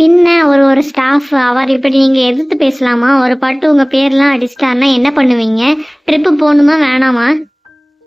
பின்ன ஒரு ஒரு ஸ்டாஃப் அவர் இப்படி நீங்க எதிர்த்து பேசலாமா? ஒரு பாட்டு உங்க பேர்லாம் அடிச்சிட்டாருன்னா என்ன பண்ணுவீங்க? ட்ரிப்பு போகணுமா வேணாமா?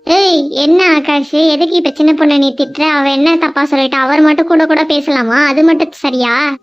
ஏய் என்ன ஆகாஷ்? எதுக்கு இப்ப சின்ன பொண்ணை நீ திட்டுற? அவ என்ன தப்பா சொல்லிட்டா? அவர் மட்டும் கூட கூட பேசலாமா? அது மட்டும் சரியா?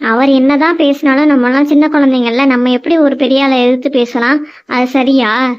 அவர் என்னதான் பேசினாலும் நம்மலாம் சின்ன குழந்தைங்கள்ல நம்ம எப்படி ஒரு பெரிய ஆளை எதிர்த்து பேசலாம்? அது சரியா?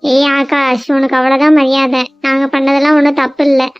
ஏய் ஆகாஷ் உனக்கு அவ்வளவுதான் மரியாதை. நாங்க பண்ணதெல்லாம் ஒன்றும் தப்பு இல்லை.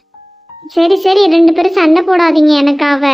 சரி சரி ரெண்டு பேரும் சண்டை போடாதீங்க எனக்காக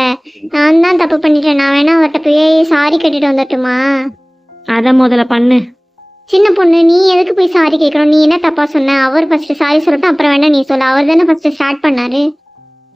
நான் தான் தப்பு பண்ணிட்டேன். நான் வேணா அவர்கிட்ட போய் சாரி கட்டிட்டு வந்துட்டுமா அத முதல்ல பண்ணு. சின்ன பொண்ணு நீ எதுக்கு போய் சாரி கேட்கணும்? நீ என்ன தப்பா சொன்ன? அவர் ஃபர்ஸ்ட் சாரி சொல்லட்டும் அப்புறம் வேணா நீ சொல்ல. அவர் தானே ஃபர்ஸ்ட் ஸ்டார்ட் பண்ணாரு.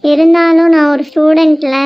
இருந்தாலும் நான் ஒரு ஸ்டூடெண்ட்ல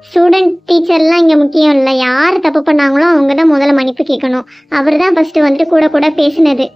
ஸ்டூடெண்ட் டீச்சர்லாம் இங்கே முக்கியம் இல்லை. யார் தப்பு பண்ணாங்களோ அவங்க தான் முதல்ல மன்னிப்பு கேட்கணும். அவர் தான் ஃபர்ஸ்ட் வந்துட்டு கூட கூட பேசினது.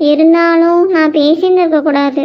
இருந்தாலும் நான் பேசியிருந்திருக்க கூடாது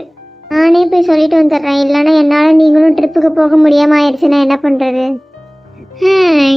நானே போய் சொல்லிட்டு வந்துடுறேன். இல்லைன்னா என்னால் நீங்களும் ட்ரிப்புக்கு போக முடியாமல் ஆயிடுச்சுன்னா என்ன பண்ணுறது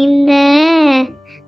இந்த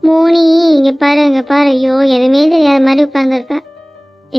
மோனி இங்கே பாரு இங்கே பாரு. ஐயோ எதுவுமே தெரியாத மாதிரி உட்காந்துருக்கா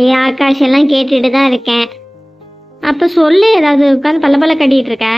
ஏ ஆகாஷ் எல்லாம் கேட்டுட்டு தான் இருக்கேன். அப்போ சொல்லு ஏதாவது உட்காந்து பல்ல பல்ல கட்டிகிட்டு இருக்க.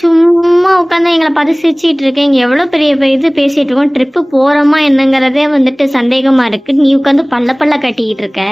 சும்மா உட்காந்து எங்களை பார்த்து சிரிச்சிட்டு இருக்கேன் இங்கே எவ்வளோ பெரிய இது பேசிட்டு இருக்கோம். ட்ரிப்பு போகிறோமா என்னங்கிறதே வந்துட்டு சந்தேகமாக இருக்கு. நீ உட்காந்து பல்ல பல்ல கட்டிக்கிட்டு இருக்க.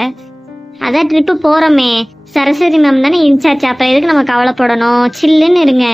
அதான் ட்ரிப்பு போறோமே. சரஸ்வதி மேம் தானே இன்சார்ஜ் அப்புறம் எதுக்கு நம்ம கவலைப்படணும்? சில்லுன்னு இருங்க.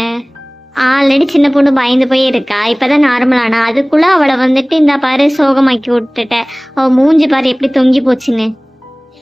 ஆல்ரெடி சின்ன பொண்ணு பயந்து போய் இருக்கா. இப்பதான் நார்மலானா அதுக்குள்ள அவளை வந்துட்டு இந்த பாரு சோகமாக்கி விட்டுட்ட. அவ மூஞ்சி பாரு எப்படி தொங்கி போச்சுன்னு.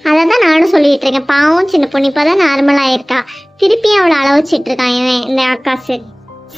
அதை தான் நானும் சொல்லிட்டு இருக்கேன். பாவம் சின்ன பொண்ணு இப்பதான் நார்மல் இருக்கா. திருப்பி அவளை அளவச்சிட்டு இருக்கான் இவன் இந்த அக்கா சரி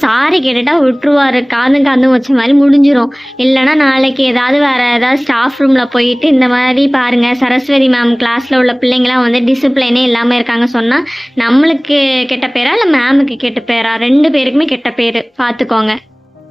சாரி கேட்டுட்டா விட்டுருவாரு. காதும் காதும் வச்ச மாதிரி முடிஞ்சிடும் இல்லைன்னா நாளைக்கு ஏதாவது வேற ஏதாவது ஸ்டாஃப் ரூம்ல போயிட்டு இந்த மாதிரி பாருங்க சரஸ்வதி மேம் கிளாஸ்ல உள்ள பிள்ளைங்களாம் வந்து டிசிப்ளினே இல்லாம இருக்காங்க சொன்னா நம்மளுக்கு கெட்ட பேரா இல்ல மேமுக்கு கெட்ட பேரா? ரெண்டு பேருக்குமே கெட்ட பேரு. பாத்துக்கோங்க.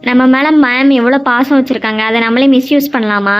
நம்ம மேல மேம் எவ்வளோ பாசம் வச்சிருக்காங்க அதை நம்மளே மிஸ்யூஸ் பண்ணலாமா?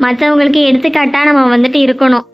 மற்றவங்களுக்கு எடுத்துக்காட்டா நம்ம வந்துட்டு இருக்கணும்.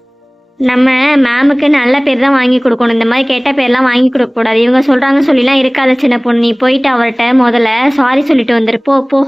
நம்ம மேமுக்கு நல்ல பேர் தான் வாங்கி கொடுக்கணும். இந்த மாதிரி கெட்ட பேர்லாம் வாங்கி கொடுக்க கூடாது இவங்க சொல்றாங்க சொல்லிலாம் இருக்காத சின்ன பொண்ணு. நீ போயிட்டு அவர்கிட்ட முதல்ல சாரி சொல்லிட்டு வந்துரு. போ போ.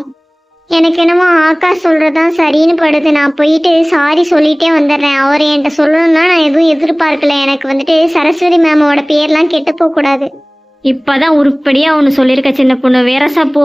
எனக்கு என்னமோ ஆகாஷ் சொல்றதுதான் சரின்னு படுது. நான் போயிட்டு சாரி சொல்லிட்டே வந்துடுறேன். அவர் என்கிட்ட சொல்லணும்னா நான் எதுவும் எதிர்பார்க்கல. எனக்கு வந்துட்டு சரஸ்வதி மேமோட பேர்லாம் கெட்டு போக கூடாது இப்பதான் உருப்படியா ஒன்று சொல்லியிருக்க சின்ன பொண்ணு. வேறசா போ.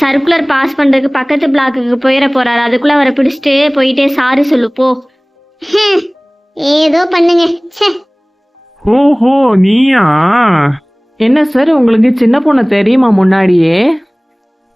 சர்க்குலர் பாஸ் பண்றதுக்கு பக்கத்து பிளாக்குக்கு போயிட போறாரு. அதுக்குள்ள அவரை பிடிச்சிட்டு போயிட்டே சாரி சொல்லு போ. ஏதோ பண்ணுங்க. ச்சே. ஓஹோ நீயா? என்ன சார் உங்களுக்கு சின்ன பொண்ணு தெரியுமா முன்னாடியே?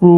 ஓ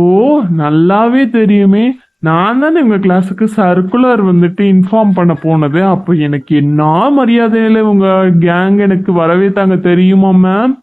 நல்லாவே தெரியுமே. நான் தானே உங்க கிளாஸுக்கு சர்க்குலர் வந்துட்டு இன்ஃபார்ம் பண்ண போனது. அப்போ எனக்கு என்ன மரியாதையில உங்க கேங் எனக்கு வரவே தாங்க தெரியுமா மேம்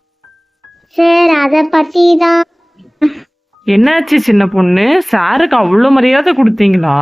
சார் அதை பத்தி தான் என்னாச்சு சின்ன பொண்ணு? சாருக்கு அவ்வளோ மரியாதை கொடுத்தீங்களா?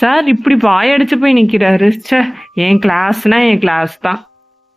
சார் இப்படி பாயடிச்சு போய் நிக்கிறாரு. ச்சே என் கிளாஸ்னா என் கிளாஸ் தான்.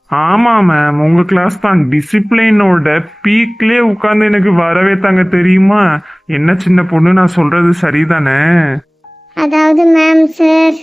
ஆமா மேம் உங்க கிளாஸ் தான். டிசிப்ளினோட பீக்லயே உட்கார்ந்து எனக்கு வரவே தாங்க தெரியுமா? என்ன சின்ன பொண்ணு நான் சொல்றது சரிதானே? அதாவது மேம் சார்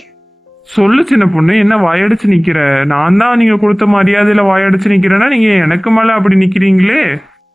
சொல்லு சின்ன பொண்ணு. என்ன வாயடிச்சு நிக்கிற? நான் தான் நீங்க கொடுத்த மரியாதையில வாயடிச்சு நிக்கிறேன்னா நீங்க எனக்கு மேல அப்படி நிக்கிறீங்களே?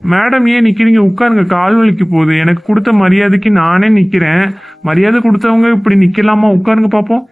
மேடம் ஏன் நிக்கிறீங்க? உட்காருங்க. கால் வலிக்கு போகுது. எனக்கு கொடுத்த மரியாதைக்கு நானே நிக்கிறேன். மரியாதை கொடுத்தவங்க இப்படி நிக்கலாமா? உட்காருங்க பாப்போம்.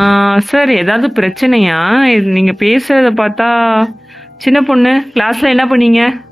ஆ, சார் ஏதாவது பிரச்சனையா? இது நீங்க பேசுறத பார்த்தா சின்ன பொண்ணு கிளாஸ்ல என்ன பண்ணீங்க?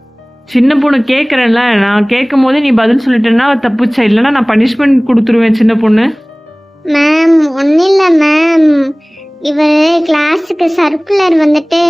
சின்ன பொண்ணு கேட்குறேன்ல நான் கேட்கும் போதே நீ பதில் சொல்லிட்டேன்னா தப்புச்சா? இல்லைன்னா நான் பனிஷ்மெண்ட் கொடுத்துருவேன் சின்ன பொண்ணு. மேம் ஒன்றும் இல்லை மேம் இவர் கிளாஸுக்கு சர்க்குலர் வந்துட்டு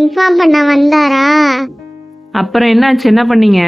இன்ஃபார்ம் பண்ண வந்தாரா? அப்புறம் என்னாச்சு? என்ன பண்ணீங்க?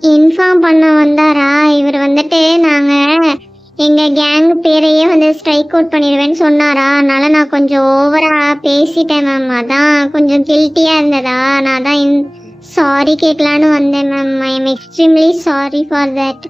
இன்ஃபார்ம் பண்ண வந்தாரா? இவர் வந்துட்டு நாங்கள் எங்கள் கேங் பேரையே வந்து ஸ்ட்ரைக் அவுட் பண்ணிடுவேன்னு சொன்னாரா? அதனால நான் கொஞ்சம் ஓவராக பேசிட்டேன் மேம் அதான் கொஞ்சம் கில்ட்டியாக இருந்ததா? நான் தான் இன் சாரி கேட்கலான்னு வந்தேன் ma'am I am extremely sorry for that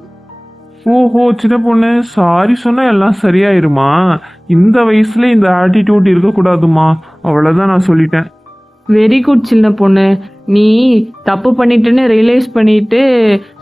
ஓஹோ சின்ன பொண்ணு. சாரி சொன்னா எல்லாம் சரியாயிருமா? இந்த வயசுல இந்த ஆட்டிடியூட் இருக்கக்கூடாதுமா? அவ்வளவுதான் நான் சொல்லிட்டேன். வெரி குட் சின்ன பொண்ணு. நீ தப்பு பண்ணிட்டுன்னு ரியலைஸ் பண்ணிட்டு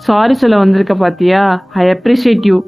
சாரி சொல்ல வந்திருக்க பாத்தியா? ஐ அப்ரிஷியேட் யூ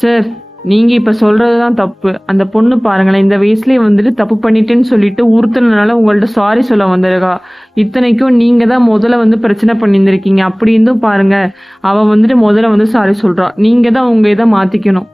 சார் நீங்க இப்ப சொல்றது தான் தப்பு. அந்த பொண்ணு பாருங்களேன் இந்த வயசுலயே வந்துட்டு தப்பு பண்ணிட்டேன்னு சொல்லிட்டு உறுத்துனதுனால உங்கள்ட்ட சாரி சொல்ல வந்திருக்கா. இத்தனைக்கும் நீங்க தான் முதல்ல வந்து பிரச்சனை பண்ணியிருந்திருக்கீங்க. அப்படி இருந்தும் பாருங்க அவ வந்துட்டு முதல்ல வந்து சாரி சொல்றா. நீங்க தான் உங்க இதை மாத்திக்கணும்.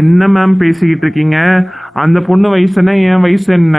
என்ன மேம் பேசிக்கிட்டு இருக்கீங்க? அந்த பொண்ணு வயசுன்னா என் வயசு என்ன?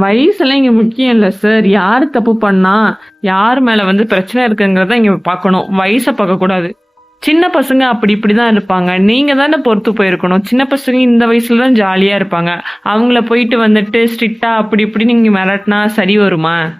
வயசுலாம் இங்க முக்கியம் இல்ல சார் யார் தப்பு பண்ணா யார் மேல வந்து பிரச்சனை இருக்குங்கிறத இங்க பார்க்கணும். வயசை பார்க்க கூடாது. சின்ன பசங்க அப்படி இப்படி தான் இருப்பாங்க. நீங்க தானே பொறுத்து போயிருக்கணும். சின்ன பசங்க இந்த வயசுல தான் ஜாலியா இருப்பாங்க. அவங்கள போயிட்டு வந்துட்டு ஸ்ட்ரிக்டா அப்படி இப்படி நீங்க மிரட்டினா சரி வருமா?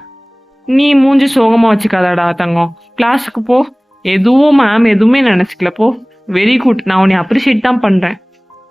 நீ மூஞ்சி சோகமா வச்சுக்காதடா தங்கம். கிளாஸுக்கு போ. எதுவும் மேம் எதுவுமே நினைச்சுக்கல. போ. வெரி குட் நான் உன்னை அப்ரிஷியேட் தான் பண்றேன்.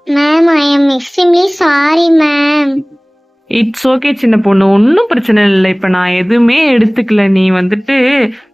Ma'am I am extremely sorry ma'am it's okay சின்ன பொண்ணு. ஒன்றும் பிரச்சனை இல்லை. இப்போ நான் எதுவுமே எடுத்துக்கல. நீ வந்துட்டு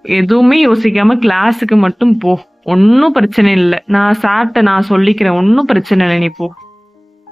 எதுவுமே யோசிக்காம கிளாஸுக்கு மட்டும் போ. ஒன்றும் பிரச்சனை இல்லை. நான் சாப்பிட்ட நான் சொல்லிக்கிறேன். ஒன்றும் பிரச்சனை இல்லை நீ போ.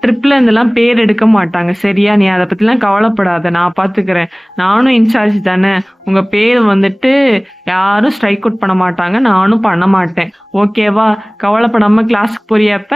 ட்ரிப்பில் இருந்தெல்லாம் பேர் எடுக்க மாட்டாங்க. சரியா? நீ அதை பற்றிலாம் கவலைப்படாத. நான் பார்த்துக்கிறேன் நானும் இன்சார்ஜ் தானே. உங்கள் பேர் வந்துட்டு யாரும் ஸ்ட்ரைக் அவுட் பண்ண மாட்டாங்க. நானும் பண்ண மாட்டேன். ஓகேவா கவலைப்படாமல் கிளாஸுக்கு போறியாப்ப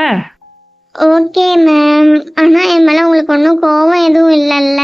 ஓகே மேம் ஆனா என் மேல உங்களுக்கு ஒன்றும் கோவம் எதுவும் இல்லைல்ல.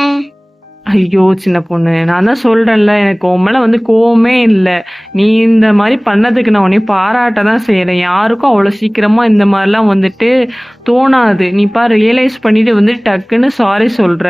ஐயோ சின்ன பொண்ணு. நான் தான் சொல்றேன்ல எனக்கு உன் மேல வந்து கோவமே இல்லை. நீ இந்த மாதிரி பண்ணதுக்கு நான் உன்னை பாராட்ட தான் செய்யறேன் யாருக்கும் அவ்வளோ சீக்கிரமா இந்த மாதிரிலாம் வந்துட்டு தோணாது. நீ பாரு ரியலைஸ் பண்ணிட்டு வந்து டக்குன்னு சாரி சொல்ற.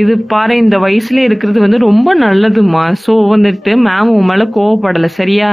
இது பாரு இந்த வயசுல இருக்கிறது வந்து ரொம்ப நல்லதுமா ஸோ வந்துட்டு மேம் உன் மேல கோவப்படலை சரியா?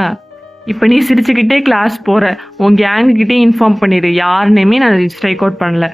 இப்போ நீ சிரிச்சுக்கிட்டே கிளாஸ் போற. உன் கேங்குக்கிட்டே இன்ஃபார்ம் பண்ணிடு யாருனையுமே நான் ஸ்ட்ரைக் அவுட் பண்ணல.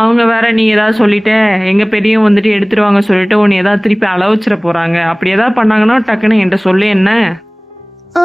அவங்க வேற நீ ஏதாவது சொல்லிட்ட? எங்க பெரியவங்க வந்துட்டு எடுத்துருவாங்க சொல்லிட்டு உன்னை ஏதாவது திருப்பி அள வச்சிட போறாங்க. அப்படி ஏதாவது பண்ணாங்கன்னா டக்குன்னு என்கிட்ட சொல்லு என்ன?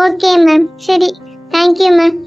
ஓகே மேம் சரி. தேங்க்யூ மேம்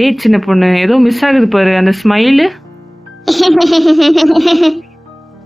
ஏய் சின்ன பொண்ணு ஏதோ மிஸ் ஆகுது பாரு. அந்த ஸ்மைலு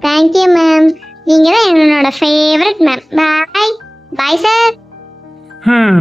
தேங்க்யூ மேம் நீங்க தான் என்னோட favourite ma'am bye bye sir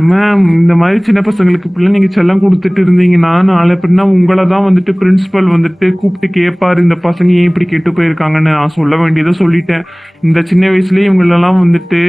ma'am இந்த மாதிரி சின்ன பசங்களுக்கு இப்படிலாம் நீங்கள் செல்லம் கொடுத்துட்டு இருந்தீங்கன்னா நாளை எப்படின்னா உங்களை தான் வந்துட்டு பிரின்சிபல் வந்துட்டு கூப்பிட்டு கேட்பாரு இந்த பசங்க ஏன் இப்படி கெட்டு போயிருக்காங்கன்னு நான் சொல்ல வேண்டியதை சொல்லிட்டேன். இந்த சின்ன வயசுலேயே இவங்களெல்லாம் வந்துட்டு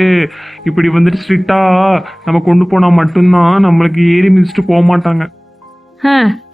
இப்படி வந்துட்டு ஸ்ட்ரிக்டாக நம்ம கொண்டு போனால் மட்டும்தான் நம்மளுக்கு ஏறி மிதிச்சுட்டு போக மாட்டாங்க.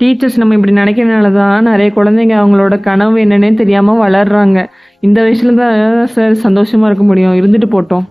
டீச்சர்ஸ் நம்ம இப்படி நினைக்கிறதுனால தான் நிறைய குழந்தைங்க அவங்களோட கனவு என்னன்னே தெரியாம வளர்றாங்க. இந்த வயசுல தான் சார் சந்தோஷமா இருக்க முடியும். இருந்துட்டு போட்டோம்.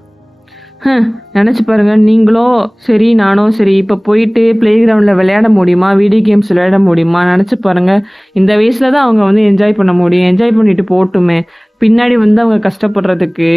நினைச்சு பாருங்க. நீங்களும் சரி நானும் சரி இப்போ போயிட்டு பிளே கிரவுண்டில் விளையாட முடியுமா? வீடியோ கேம்ஸ் விளையாட முடியுமா? நினச்சி பாருங்க. இந்த வயசுல தான் அவங்க வந்து என்ஜாய் பண்ண முடியும். என்ஜாய் பண்ணிட்டு போட்டுமே பின்னாடி வந்து அவங்க கஷ்டப்படுறதுக்கு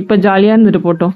இப்போ ஜாலியாக இருந்துட்டு போட்டோம்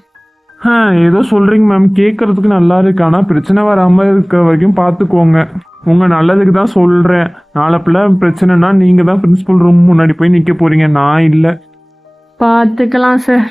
ஆ ஏதோ சொல்கிறீங்க மேம் கேட்குறதுக்கு நல்லா இருக்கு. ஆனால் பிரச்சனை வராமல் இருக்கிற வரைக்கும் பார்த்துக்கோங்க உங்கள் நல்லதுக்கு தான் சொல்கிறேன் நாளை பிள்ளை பிரச்சனைனா நீங்கள் தான் பிரின்சிபல் ரூம் முன்னாடி போய் நிற்க போகிறீங்க நான் இல்லை. பார்த்துக்கலாம் சார்